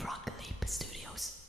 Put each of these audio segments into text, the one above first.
Leap Studios.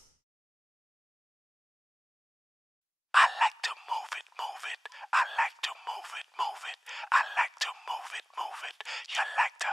I like to move it, move it. I like to move it, move it. I like to move it, move it. You like to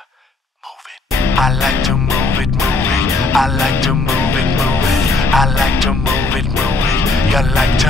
move it. I like to move it, move it. I like to move it, move it. I like to move it, move it. You like to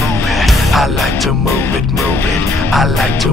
move it. I like to move it, move it. I like to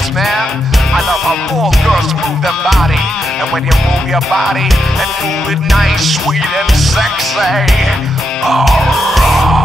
case, man. I love how all girls move their body, and when you move your body and move it nice, sweet and sexy. Alright.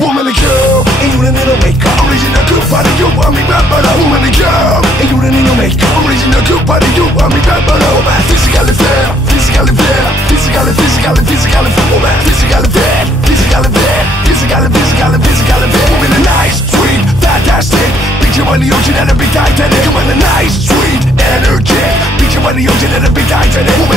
Woman and girl, and you don't need no makeup. Original good body, you want me bad, but woman and girl, and you don't need no makeup. Original good body, you want me bad, but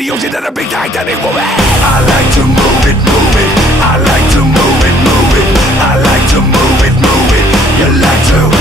the ocean and a big Titanic. Woman. I like to move it, move it. I like to move it, move it. I like to move it, move it. You like to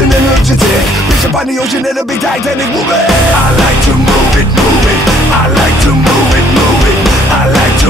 you're nice and energetic. Picture by the ocean and a big Titanic. Woman, I like to move it, move it. I like to move it, move it. I like to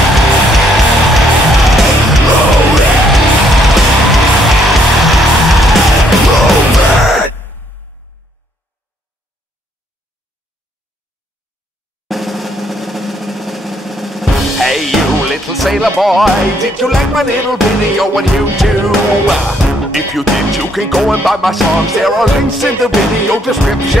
Little sailor boy, did you like my little video on YouTube? If you did, you can go and buy my songs. There are links in the video description.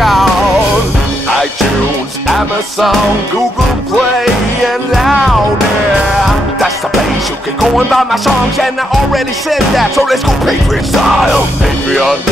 iTunes, Amazon, Google Play, and Loudr. That's the place you can go and buy my songs. And I already said that, so let's go Patreon style. Patreon,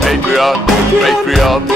Patreon, Patreon,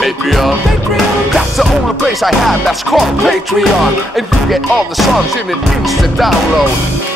Patreon, Patreon. That's the only place I have that's called Patreon. And you get all the songs in an instant download.